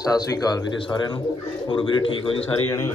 ਸਤਿ ਸ੍ਰੀ ਅਕਾਲ ਵੀਰੇ ਸਾਰਿਆਂ ਨੂੰ। ਹੋਰ ਵੀਰੇ ਠੀਕ ਹੋ ਜੀ ਸਾਰੇ ਜਣੇ?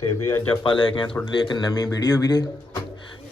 ਤੇ ਵੀ ਅੱਜ ਆਪਾਂ ਲੈ ਕੇ ਆਏ ਤੁਹਾਡੇ ਲਈ ਇੱਕ ਨਵੀਂ ਵੀਡੀਓ ਵੀਰੇ।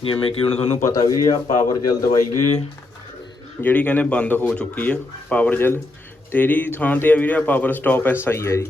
ਜਿਵੇਂ ਕਿ ਹੁਣ ਤੁਹਾਨੂੰ ਪਤਾ ਵੀ ਆ ਪਾਵਰ ਜੈਲ ਦਵਾਈ ਵੀ ਜਿਹੜੀ ਕਹਿੰਦੇ ਬੰਦ ਹੋ ਚੁੱਕੀ ਆ ਪਾਵਰ ਜੈਲ ਤੇ ਇਹਦੀ ਥਾਂ ਤੇ ਆ ਵੀਰੇ ਆ ਪਾਵਰ ਸਟਾਪ ਐਸ ਆਈ ਆ ਜੀ।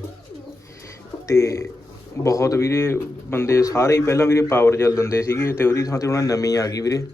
ਤੇ ਬਹੁਤ ਵੀਰੇ ਬੰਦੇ ਸਾਰੇ ਹੀ ਪਹਿਲਾਂ ਵੀਰੇ ਪਾਵਰ ਜੈਲ ਦਿੰਦੇ ਸੀਗੇ ਤੇ ਉਹਦੀ ਥਾਂ ਤੇ ਉਹਨਾਂ ਨਵੀਂ ਆ ਗਈ ਵੀਰੇ।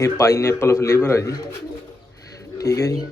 ਇਹ ਪਾਈਨਐਪਲ ਫਲੇਵਰ ਆ ਜੀ। ਠੀਕ ਹੈ ਜੀ।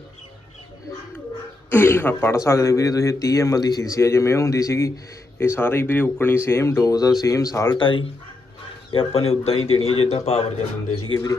ਆ ਪੜ ਸਕਦੇ ਵੀਰੇ ਤੁਸੀਂ 30 ml ਦੀ ਸੀਸੀ ਹੈ ਜਿਵੇਂ ਹੁੰਦੀ ਸੀਗੀ। ਇਹ ਸਾਰੀ ਵੀਰੇ ਉਕਣੀ ਸੇਮ ਡੋਜ਼ ਆ ਸੇਮ ਸਾਲਟ ਆ ਜੀ। ਇਹ ਆਪਾਂ ਨੇ ਉਦਾਂ ਹੀ ਦੇਣੀ ਹੈ ਜਿੱਦਾਂ ਪਾਵਰ ਜੈਲ ਦਿੰਦੇ ਸੀਗੇ ਵੀਰੇ।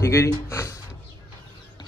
ਠੀਕ ਹੈ ਜੀ?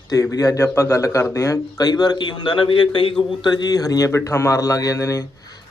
ਤੇ ਵੀਰੇ ਅੱਜ ਆਪਾਂ ਗੱਲ ਕਰਦੇ ਆਂ ਕਈ ਵਾਰ ਕੀ ਹੁੰਦਾ ਨਾ ਵੀਰੇ, ਕਈ ਕਬੂਤਰ ਜੀ ਹਰੀਆਂ ਪਿੱਠਾਂ ਮਾਰਨ ਲੱਗ ਜਾਂਦੇ ਨੇ,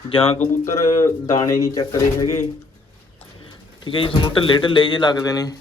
ਜਾਂ ਕਬੂਤਰ ਦਾਣੇ ਨਹੀਂ ਚੱਕਦੇ ਹੈਗੇ। ਠੀਕ ਹੈ ਜੀ? ਤੁਹਾਨੂੰ ਢਿੱਲੇ ਢਿੱਲੇ ਜੇ ਲੱਗਦੇ ਨੇ।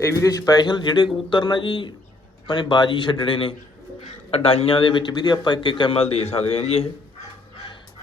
ਇਹ ਵੀਰੇ ਸਪੈਸ਼ਲ ਜਿਹੜੇ ਕਬੂਤਰ ਨਾ ਜੀ ਆਪਣੇ ਬਾਜੀ ਛੱਡਣੇ ਨੇ। ਅਡਾਈਆਂ ਦੇ ਵਿੱਚ ਵੀਰੇ ਆਪਾਂ ਇੱਕ ਇੱਕ ਐਮਐਲ ਦੇ ਸਕਦੇ ਹਾਂ ਜੀ ਇਹ।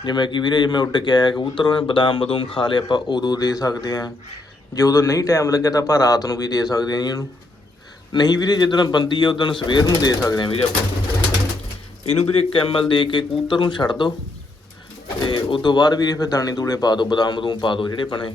ਜਿਵੇਂ ਕਿ ਵੀਰੇ ਜਿਵੇਂ ਉੱਡ ਕੇ ਆਇਆ ਕਬੂਤਰ, ਉਹਨੇ ਬਦਾਮ ਬਦੂਮ ਖਾ ਲਏ, ਆਪਾਂ ਉਦੋਂ ਦੇ ਸਕਦੇ ਹਾਂ। ਜੇ ਉਦੋਂ ਨਹੀਂ ਟਾਈਮ ਲੱਗਿਆ ਤਾਂ ਆਪਾਂ ਰਾਤ ਨੂੰ ਵੀ ਦੇ ਸਕਦੇ ਹਾਂ ਜੀ ਇਹਨੂੰ। ਨਹੀਂ ਵੀਰੇ, ਜਿੱਦਣ ਬੰਦੀ ਹੈ ਉਦੋਂ ਸਵੇਰ ਨੂੰ ਦੇ ਸਕਦੇ ਹਾਂ ਵੀਰੇ ਆਪਾਂ। ਇਹਨੂੰ ਵੀਰੇ ਇੱਕ ਐਮਐਲ ਦੇ ਕੇ ਕਬੂਤਰ ਨੂੰ ਛੱਡ ਦਿਓ ਤੇ ਉਸ ਤੋਂ ਬਾਅਦ ਵੀਰੇ ਫਿਰ ਦਾਣੇ ਦੂਣੇ ਪਾ ਦਿਓ ਬਦਾਮ ਬਦੂਮ ਪਾ ਦਿਓ ਜਿਹੜੇ ਆਪਣੇ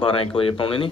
12 1 ਵਜੇ ਪਾਉਣੇ ਨੇ।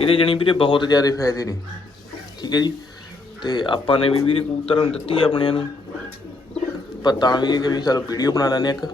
ਇਹਦੇ ਜਣੀ ਵੀਰੇ ਬਹੁਤ ਜ਼ਿਆਦਾ ਫਾਇਦੇ ਨੇ। ਠੀਕ ਹੈ ਜੀ? ਤੇ ਆਪਾਂ ਨੇ ਵੀ ਵੀਰੇ ਕਬੂਤਰ ਨੂੰ ਦਿੱਤੀ ਆਪਣਿਆਂ ਨੂੰ। ਪਤਾ ਵੀ ਕਿ ਵੀ ਚਲੋ ਵੀਡੀਓ ਬਣਾ ਲੈਣੇ ਇੱਕ।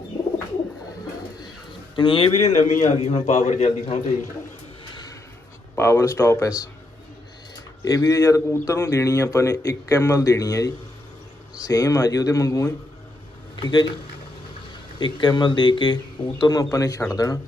ਜਣੀ ਇਹ ਵੀਰੇ ਨਵੀਂ ਆ ਗਈ ਹੁਣ ਪਾਵਰ ਜਲਦੀ ਥਾਂ ਤੇ। Power stop S. ਇਹ ਵੀਰੇ ਜਦ ਕਬੂਤਰ ਨੂੰ ਦੇਣੀ ਆਪਾਂ ਨੇ 1 ml ਦੇਣੀ ਹੈ ਜੀ। ਸੇਮ ਆ ਜੀ ਉਹਦੇ ਵਾਂਗੂ ਹੀ ਠੀਕ ਹੈ ਜੀ? 1 ml ਦੇ ਕੇ ਕਬੂਤਰ ਨੂੰ ਆਪਾਂ ਨੇ ਛੱਡ ਦੇਣਾ।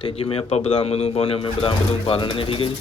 ਤੇ ਜਿਵੇਂ ਆਪਾਂ ਬਦਾਮ ਨੂੰ ਪਾਉਨੇ ਉਵੇਂ ਬਦਾਮ ਨੂੰ ਪਾ ਲੈਣੇ ਠੀਕ ਹੈ ਜੀ?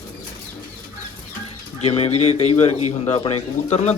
ਜਿਵੇਂ ਵੀਰੇ ਕਈ ਵਾਰ ਕੀ ਹੁੰਦਾ ਆਪਣੇ ਕਬੂਤਰ ਨਾ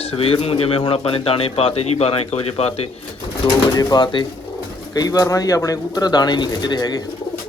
ਸਵੇਰ ਨੂੰ ਜਿਵੇਂ ਹੁਣ ਆਪਾਂ ਨੇ ਦਾਣੇ ਪਾਤੇ ਜੀ 12 1 ਵਜੇ ਪਾਤੇ 2 ਵਜੇ ਪਾਤੇ, ਕਈ ਵਾਰ ਨਾ ਜੀ ਆਪਣੇ ਕਬੂਤਰ ਦਾਣੇ ਨਹੀਂ ਖਿੱਚਦੇ ਹੈਗੇ।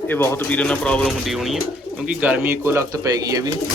ਇਹ ਬਹੁਤ ਵੀਰਾਂ ਨਾਲ ਪ੍ਰੋਬਲਮ ਹੁੰਦੀ ਹੋਣੀ ਹੈ ਕਿਉਂਕਿ ਗਰਮੀ ਇੱਕੋ ਲਖਤ ਪੈ ਗਈ ਹੈ ਵੀਰੇ।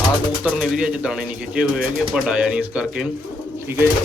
ਆਹ ਕਬੂਤਰ ਨੇ ਵੀਰੇ ਅੱਜ ਦਾਣੇ ਨਹੀਂ ਖਿੱਚੇ ਹੋਏ ਹੈਗੇ, ਆਪਾਂ ਡਾਇਆ ਨਹੀਂ ਇਸ ਕਰਕੇ ਠੀਕ ਹੈ ਜੀ।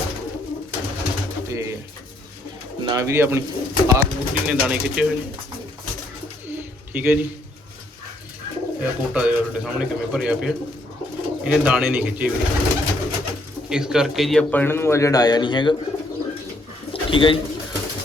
ਤੇ ਨਾ ਵੀਰੇ ਆਪਣੀ, ਆਹ ਕਬੂਤਰੀ ਨੇ ਦਾਣੇ ਖਿੱਚੇ ਹੋਏ ਨੇ। ਠੀਕ ਹੈ ਜੀ। ਇਹ ਕੋਟਾ ਦੇ ਤੁਹਾਡੇ ਸਾਹਮਣੇ ਕਿਵੇਂ ਭਰਿਆ ਪਿਆ ਇਹਨੇ ਦਾਣੇ ਨਹੀਂ ਖਿੱਚੇ ਵੀਰੇ। ਇਸ ਕਰਕੇ ਜੀ ਆਪਾਂ ਇਹਨਾਂ ਨੂੰ ਅਜੇ ਡਾਇਆ ਨਹੀਂ ਹੈਗਾ। ਠੀਕ ਹੈ ਜੀ।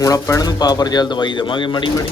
ਹੁਣ ਆਪਾਂ ਇਹਨਾਂ ਨੂੰ ਪਾਵਰ ਜੈਲ ਦਵਾਈ ਦੇਵਾਂਗੇ ਮਾੜੀ ਮਾੜੀ।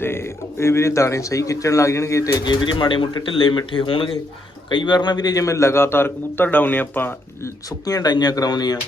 ਤੇ ਇਹ ਵੀਰੇ ਦਾਣੇ ਸਹੀ ਖਿੱਚਣ ਲੱਗ ਜਾਣਗੇ ਤੇ ਜੇ ਵੀਰੇ ਮਾੜੇ ਮੋਟੇ ਢਿੱਲੇ ਮਿੱਠੇ ਹੋਣਗੇ। ਕਈ ਵਾਰ ਨਾ ਵੀਰੇ ਜਿਵੇਂ ਲਗਾਤਾਰ ਕਬੂਤਰ ਡਾਉਨੇ ਆਪਾਂ, ਸੁੱਕੀਆਂ ਡਾਈਆਂ ਕਰਾਉਨੇ ਆ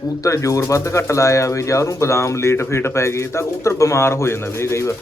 ਕਬੂਤਰ ਜ਼ੋਰ ਵੱਧ ਘੱਟ ਲਾਇਆ ਹੋਵੇ ਜਾਂ ਉਹਨੂੰ ਬਦਾਮ ਲੇਟ ਫੇਟ ਪੈ ਗਏ ਤਾਂ ਕਬੂਤਰ ਬਿਮਾਰ ਹੋ ਜਾਂਦਾ ਵੀਰੇ ਕਈ ਵਾਰ।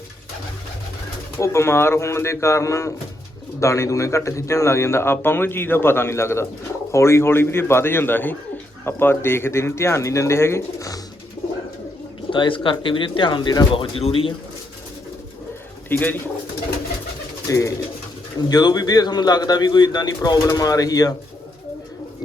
ਉਹ ਬਿਮਾਰ ਹੋਣ ਦੇ ਕਾਰਨ ਦਾਣੇ ਦੂਣੇ ਘੱਟ ਖਿੱਚਣ ਲੱਗ ਜਾਂਦਾ। ਆਪਾਂ ਨੂੰ ਇਹ ਚੀਜ਼ ਦਾ ਪਤਾ ਨਹੀਂ ਲੱਗਦਾ। ਹੌਲੀ ਹੌਲੀ ਵੀ ਇਹ ਵੱਧ ਜਾਂਦਾ ਇਹ। ਆਪਾਂ ਦੇਖਦੇ ਨਹੀਂ, ਧਿਆਨ ਨਹੀਂ ਦਿੰਦੇ ਹੈਗੇ। ਤਾਂ ਇਸ ਕਰਕੇ ਵੀਰੇ ਧਿਆਨ ਦੇਣਾ ਬਹੁਤ ਜ਼ਰੂਰੀ ਹੈ ਠੀਕ ਹੈ ਜੀ? ਤੇ ਜਦੋਂ ਵੀ ਵੀਰੇ ਤੁਹਾਨੂੰ ਲੱਗਦਾ ਵੀ ਕੋਈ ਇਦਾਂ ਦੀ ਪ੍ਰੋਬਲਮ ਆ ਰਹੀ ਆ,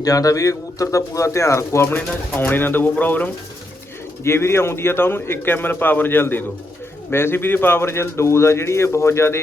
ਜਾਂ ਤਾਂ ਵੀਰੇ ਕਬੂਤਰ ਦਾ ਪੂਰਾ ਧਿਆਨ ਰੱਖੋ, ਆਪਣੇ ਨਾਲ ਆਉਣੇ ਨਾ ਦੇਵੋ ਪ੍ਰੋਬਲਮ ਜੇ ਵੀਰੇ ਆਉਂਦੀ ਆ ਤਾਂ ਉਹਨੂੰ 1 ml ਪਾਵਰ ਜੈਲ ਦੇ ਦਿਓ। ਵੈਸੇ ਵੀਰੇ ਪਾਵਰ ਜੈਲ ਡੋਜ਼ ਆ ਜਿਹੜੀ, ਇਹ ਬਹੁਤ ਜ਼ਿਆਦਾ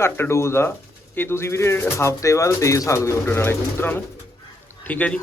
ਘੱਟ ਡੋਜ਼ ਆ। ਇਹ ਤੁਸੀਂ ਵੀਰੇ ਹਫ਼ਤੇ ਬਾਅਦ ਦੇ ਸਕਦੇ ਹੋ ਉੱਡਣ ਵਾਲੇ ਕਬੂਤਰਾਂ ਨੂੰ। ਠੀਕ ਹੈ ਜੀ।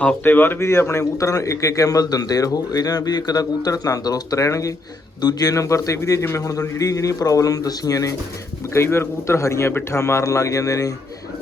ਹਫ਼ਤੇ ਬਾਅਦ ਵੀਰੇ ਆਪਣੇ ਕਬੂਤਰਾਂ ਨੂੰ ਇੱਕ ਇੱਕ ਐਮਲ ਦਿੰਦੇ ਰਹੋ। ਇਹਦੇ ਨਾਲ ਵੀ ਇੱਕ ਤਾਂ ਕਬੂਤਰ ਤੰਦਰੁਸਤ ਰਹਿਣਗੇ। ਦੂਜੇ ਨੰਬਰ ਤੇ ਵੀਰੇ, ਜਿਵੇਂ ਹੁਣ ਤੁਹਾਨੂੰ ਜਿਹੜੀ ਜਿਹੜੀਆਂ ਪ੍ਰੋਬਲਮ ਦੱਸੀਆਂ ਨੇ, ਵੀ ਕਈ ਵਾਰ ਕਬੂਤਰ ਹਰੀਆਂ ਪਿੱਠਾਂ ਮਾਰਨ ਲੱਗ ਜਾਂਦੇ ਨੇ,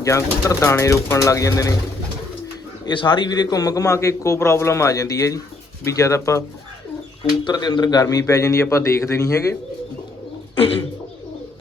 ਜਾਂ ਕਬੂਤਰ ਦਾਣੇ ਰੋਕਣ ਲੱਗ ਜਾਂਦੇ ਨੇ। ਇਹ ਸਾਰੀ ਵੀਰੇ ਘੁੰਮ ਘੁਮਾ ਕੇ ਇੱਕੋ ਪ੍ਰੋਬਲਮ ਆ ਜਾਂਦੀ ਹੈ ਜੀ, ਵੀ ਜਦ ਆਪਾਂ ਕਬੂਤਰ ਦੇ ਅੰਦਰ ਗਰਮੀ ਪੈ ਜਾਂਦੀ ਆਪਾਂ ਦੇਖਦੇ ਨਹੀਂ ਹੈਗੇ।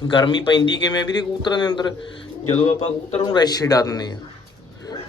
ਗਰਮੀ ਪੈਂਦੀ ਕਿਵੇਂ ਵੀਰੇ ਕਬੂਤਰਾਂ ਦੇ ਅੰਦਰ? ਜਦੋਂ ਆਪਾਂ ਕਬੂਤਰ ਨੂੰ ਰੈਸ਼ ਛਡਾ ਦਿੰਦੇ ਆ।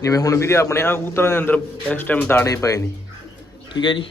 ਜਿਵੇਂ ਹੁਣ ਵੀਰੇ ਆਪਣੇ ਆ ਕਬੂਤਰਾਂ ਦੇ ਅੰਦਰ ਇਸ ਟਾਈਮ ਦਾਣੇ ਪਏ ਨੇ। ਠੀਕ ਹੈ ਜੀ?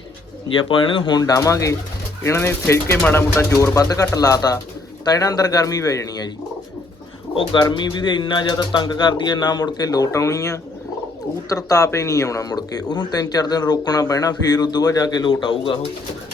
ਜੇ ਆਪਾਂ ਇਹਨਾਂ ਨੂੰ ਹੁਣ ਡਾਵਾਂਗੇ, ਇਹਨਾਂ ਨੇ ਖਿੱਚ ਕੇ ਮਾੜਾ ਮੋਟਾ ਜ਼ੋਰ ਵੱਧ ਘੱਟ ਲਾਤਾ, ਤਾਂ ਇਹਨਾਂ ਅੰਦਰ ਗਰਮੀ ਪੈ ਜਾਣੀ ਆ ਜੀ। ਉਹ ਗਰਮੀ ਵੀਰੇ ਇੰਨਾ ਜ਼ਿਆਦਾ ਤੰਗ ਕਰਦੀ ਆ, ਨਾ ਮੁੜ ਕੇ ਲੋਟ ਆਉਣੀ ਆ। ਕਬੂਤਰ ਤਾਪੇ ਨਹੀਂ ਆਉਣਾ ਮੁੜ ਕੇ। ਉਹਨੂੰ ਤਿੰਨ ਚਾਰ ਦਿਨ ਰੋਕਣਾ ਪੈਣਾ, ਫਿਰ ਉਦੋਂ ਬਾਅਦ ਜਾ ਕੇ ਲੋਟ ਆਊਗਾ ਉਹ।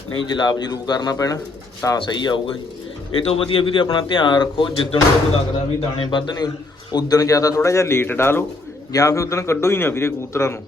ਨਹੀਂ, ਜਲਾਬ ਜਲੂਬ ਕਰਨਾ ਪੈਣਾ, ਤਾਂ ਸਹੀ ਆਊਗਾ ਜੀ। ਇਹ ਤੋਂ ਵਧੀਆ ਵੀਰੇ ਆਪਣਾ ਧਿਆਨ ਰੱਖੋ, ਜਿੱਦਣ ਤੁਹਾਨੂੰ ਲੱਗਦਾ ਵੀ ਦਾਣੇ ਵੱਧ ਨੇ, ਉਦੋਂ ਜ਼ਿਆਦਾ ਥੋੜਾ ਜਿਹਾ ਲੇਟ ਡਾਲੋ ਜਾਂ ਫਿਰ ਉਦੋਂ ਕੱਢੋ ਹੀ ਨਾ ਵੀਰੇ ਕਬੂਤਰਾਂ ਨੂੰ।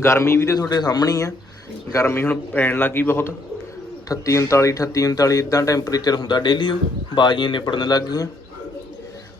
ਗਰਮੀ ਵੀਰੇ ਤੁਹਾਡੇ ਸਾਹਮਣੇ ਆ। ਗਰਮੀ ਹੁਣ ਪੈਣ ਲੱਗੀ ਬਹੁਤ। 38 39 38 39 ਇਦਾਂ ਟੈਂਪਰੇਚਰ ਹੁੰਦਾ ਡੇਲੀ ਉਹ। ਬਾਜੀਆਂ ਨਿਪੜਨ ਲੱਗ ਗਈਆਂ।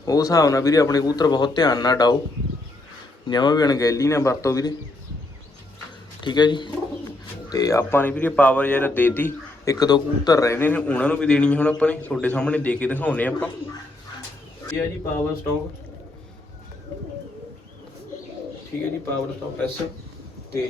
ਉਹ ਹਿਸਾਬ ਨਾਲ ਵੀਰੇ ਆਪਣੇ ਕਬੂਤਰ ਬਹੁਤ ਧਿਆਨ ਨਾਲ ਡਾਓ। ਜਮਾਂ ਵੀ ਅਣਗਹਿਲੀ ਨਾ ਵਰਤੋ ਵੀਰੇ। ਠੀਕ ਹੈ ਜੀ। ਤੇ ਆਪਾਂ ਨੇ ਵੀਰੇ ਪਾਵਰ ਜਿਹੜਾ ਦੇਤੀ, ਇੱਕ ਦੋ ਕਬੂਤਰ ਰਹਿੰਦੇ ਨੇ, ਉਹਨਾਂ ਨੂੰ ਵੀ ਦੇਣੀ ਹੈ ਹੁਣ ਆਪਾਂ ਨੇ। ਤੁਹਾਡੇ ਸਾਹਮਣੇ ਦੇ ਕੇ ਦਿਖਾਉਨੇ ਆਪਾਂ। ਇਹ ਹੈ ਜੀ ਪਾਵਰ ਸਟਾਕ ਠੀਕ ਹੈ ਜੀ ਪਾਵਰ ਸਟਾਕ ਐਸ ਤੇ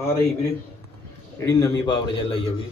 ਆ ਰਹੀ ਵੀਰੇ, ਜਿਹੜੀ ਨਵੀਂ ਪਾਵਰ ਜੈਲ ਆਈ ਆ ਵੀਰੇ।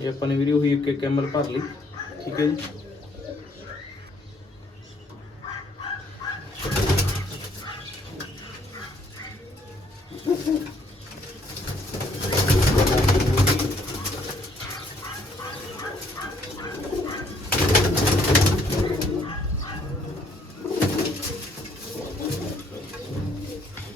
ਇਹ ਆਪਾਂ ਨੇ ਵੀਰੇ ਉਹੀ ਇੱਕ ਇੱਕ ਐਮਐਲ ਭਰ ਲਈ। ਠੀਕ ਹੈ ਜੀ।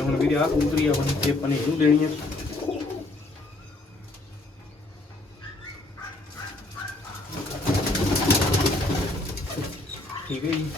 ਹੁਣ ਵੀਰੇ ਆਹ ਕਬੂਤਰੀ ਆਪਣੀ ਤੇ ਆਪਾਂ ਨੇ ਇਹਨੂੰ ਦੇਣੀ ਆ ਠੀਕ ਹੈ ਜੀ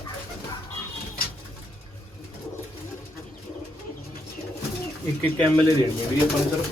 ਇੱਕ ਇੱਕ ਐਮਐਲਏ ਦੇਣੀ ਹੈ ਵੀਰੇ ਆਪਾਂ ਨੂੰ ਸਿਰਫ।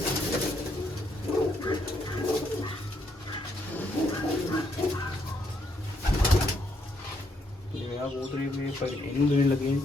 ਜਿਵੇਂ ਆ ਕਬੂਤਰੀ ਵੀ ਪਰ ਇਹਨੂੰ ਦੇਣ ਲੱਗੇ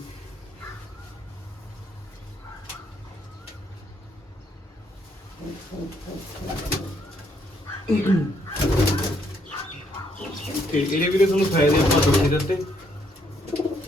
ਤੇ ਇਹਦੇ ਵੀਰੇ ਤੁਹਾਨੂੰ ਫਾਇਦੇ ਆਪਾਂ ਦੱਸੇ ਦਿੱਤੇ।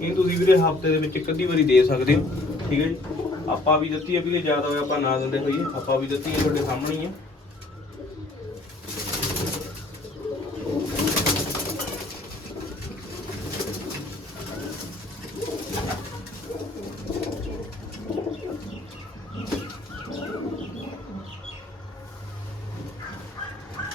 ਇਹ ਤੁਸੀਂ ਵੀਰੇ ਹਫ਼ਤੇ ਦੇ ਵਿੱਚ ਇੱਕ ਅੱਧੀ ਵਾਰੀ ਦੇ ਸਕਦੇ ਹੋ। ਠੀਕ ਹੈ ਜੀ। ਆਪਾਂ ਵੀ ਦਿੱਤੀ ਹੈ ਇਹ ਜ਼ਿਆਦਾ ਹੋਇਆ, ਆਪਾਂ ਨਾ ਦਿੰਦੇ ਹੋਈਏ। ਆਪਾਂ ਵੀ ਦਿੱਤੀ ਹੈ ਤੁਹਾਡੇ ਸਾਹਮਣੇ ਹੀ ਹੈ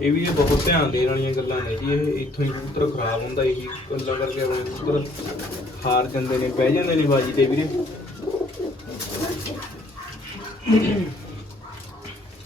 ਇਹ ਵੀ ਇਹ ਬਹੁਤ ਧਿਆਨ ਦੇਣ ਵਾਲੀਆਂ ਗੱਲਾਂ ਨੇ ਜੀ, ਇਹ ਇੱਥੋਂ ਹੀ ਕਬੂਤਰ ਖਰਾਬ ਹੁੰਦਾ, ਇਹੀ ਗੱਲਾਂ ਕਰਕੇ ਆਪਣੇ ਕਬੂਤਰ ਹਾਰ ਜਾਂਦੇ ਨੇ, ਬਹਿ ਜਾਂਦੇ ਨੇ ਬਾਜੀ ਤੇ ਵੀਰੇ।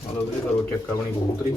ਹਲੋ ਵੀਰੇ, ਕਰੋ ਚੈੱਕ ਆਪਣੀ ਕਬੂਤਰੀ।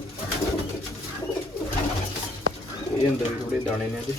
ਇਹ ਅੰਦਰ ਵੀ ਥੋੜੇ ਦਾਣੇ ਨੇ ਇਹਦੇ।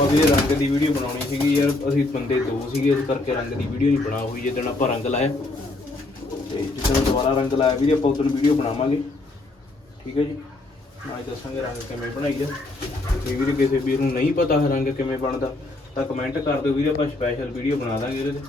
ਆਪਾਂ ਵੀਰੇ ਰੰਗ ਦੀ ਵੀਡੀਓ ਬਣਾਉਣੀ ਸੀਗੀ ਯਾਰ, ਅਸੀਂ ਬੰਦੇ ਦੋ ਸੀਗੇ, ਇਸ ਕਰਕੇ ਰੰਗ ਦੀ ਵੀਡੀਓ ਨਹੀਂ ਬਣਾ ਹੋਈ, ਜਿੱਦਣ ਆਪਾਂ ਰੰਗ ਲਾਇਆ। ਤੇ ਜਿੱਦਣ ਦੁਬਾਰਾ ਰੰਗ ਲਾਇਆ ਵੀਰੇ, ਆਪਾਂ ਉਦੋਂ ਵੀਡੀਓ ਬਣਾਵਾਂਗੇ। ਠੀਕ ਹੈ ਜੀ? ਅੱਜ ਦੱਸਾਂਗੇ ਰੰਗ ਕਿਵੇਂ ਬਣਾਈਦਾ ਜੇ ਵੀਰੇ, ਕਿਸੇ ਵੀਰ ਨੂੰ ਨਹੀਂ ਪਤਾ ਰੰਗ ਕਿਵੇਂ ਬਣਦਾ, ਤਾਂ ਕਮੈਂਟ ਕਰ ਦਿਓ ਵੀਰੇ, ਆਪਾਂ ਸਪੈਸ਼ਲ ਵੀਡੀਓ ਬਣਾ ਦਾਂਗੇ ਇਹਦੇ ਤੇ।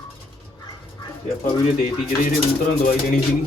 ਤੇ ਆਪਾਂ ਵੀਰੇ ਦੇਤੀ ਜਿਹੜੇ ਜਿਹੜੇ ਕਬੂਤਰਾਂ ਨੂੰ ਦਵਾਈ ਦੇਣੀ ਸੀਗੀ।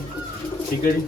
ਠੀਕ ਹੈ ਜੀ?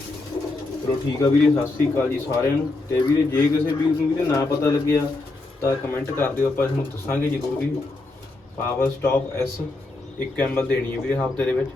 ਚਲੋ ਠੀਕ ਆ ਵੀਰੇ, ਸਤਿ ਸ੍ਰੀ ਅਕਾਲ ਜੀ ਸਾਰਿਆਂ ਨੂੰ। ਤੇ ਵੀਰੇ, ਜੇ ਕਿਸੇ ਵੀਰ ਨੂੰ ਵੀਰੇ ਨਾ ਪਤਾ ਲੱਗਿਆ ਤਾਂ ਕਮੈਂਟ ਕਰ ਦਿਓ, ਆਪਾਂ ਤੁਹਾਨੂੰ ਦੱਸਾਂਗੇ ਜ਼ਰੂਰ ਵੀ ਪਾਵਰ ਸਟਾਪ ਐਸ 1 ਐਮਐਲ ਦੇਣੀ ਹੈ ਵੀਰੇ ਹਫ਼ਤੇ ਦੇ ਵਿੱਚ।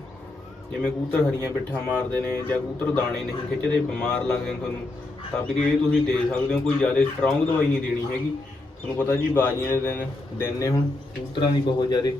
ਜਿਵੇਂ ਕਬੂਤਰ ਹਰੀਆਂ ਪਿੱਠਾਂ ਮਾਰਦੇ ਨੇ ਜਾਂ ਕਬੂਤਰ ਦਾਣੇ ਨਹੀਂ ਖਿੱਚਦੇ, ਬਿਮਾਰ ਲੱਗਦੇ ਨੇ ਤੁਹਾਨੂੰ, ਤਾਂ ਵੀਰੇ ਇਹ ਤੁਸੀਂ ਦੇ ਸਕਦੇ ਹੋ, ਕੋਈ ਜ਼ਿਆਦਾ ਸਟਰੋਂਗ ਦਵਾਈ ਨਹੀਂ ਦੇਣੀ ਹੈਗੀ। ਤੁਹਾਨੂੰ ਪਤਾ ਜੀ ਬਾਜੀਆਂ ਦੇ ਦਿਨ ਦਿਨ ਨੇ ਹੁਣ, ਕਬੂਤਰਾਂ ਦੀ ਬਹੁਤ ਜ਼ਿਆਦਾ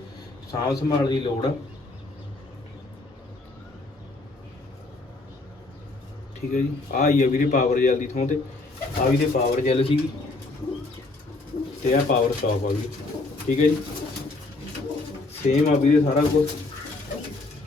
ਸਾਂਭ ਸੰਭਾਲ ਦੀ ਲੋੜ ਆ। ਠੀਕ ਹੈ ਜੀ ਆ ਹੀ ਆ ਵੀਰੇ ਪਾਵਰ ਜੈਲ ਦੀ ਥਾਂ ਤੇ ਆ ਵੀ ਤੇ ਪਾਵਰ ਜੈਲ ਸੀਗੀ। ਤੇ ਆ ਪਾਵਰ ਸਟਾਪ ਆ ਵੀ ਠੀਕ ਹੈ ਜੀ? ਸੇਮ ਆ ਵੀਰੇ ਸਾਰਾ ਕੁਝ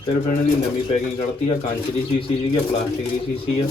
ਸਿਰਫ ਇਹਨਾਂ ਦੀ ਨਵੀਂ ਪੈਕਿੰਗ ਕੱਢਤੀ ਆ, ਕੰਚ ਦੀ ਸੀਸੀ ਸੀਗੀ ਪਲਾਸਟਿਕ ਦੀ ਸੀਸੀ ਆ।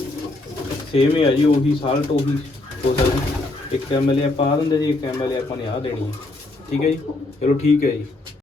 ਸੇਮ ਹੀ ਆ ਜੀ, ਉਹੀ ਸਾਲਟ ਉਹੀ ਹੋ ਸਕਦੀ ਇੱਕ ਐਮਐਲਏ ਆਪਾਂ ਆ ਦਿੰਦੇ ਜੀ, ਇੱਕ ਐਮਐਲਏ ਆਪਾਂ ਨੇ ਆ ਦੇਣੀ ਹੈ ਠੀਕ ਹੈ ਜੀ? ਚਲੋ ਠੀਕ ਹੈ ਜੀ।